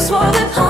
swore that I